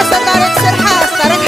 حسن دارت سرحة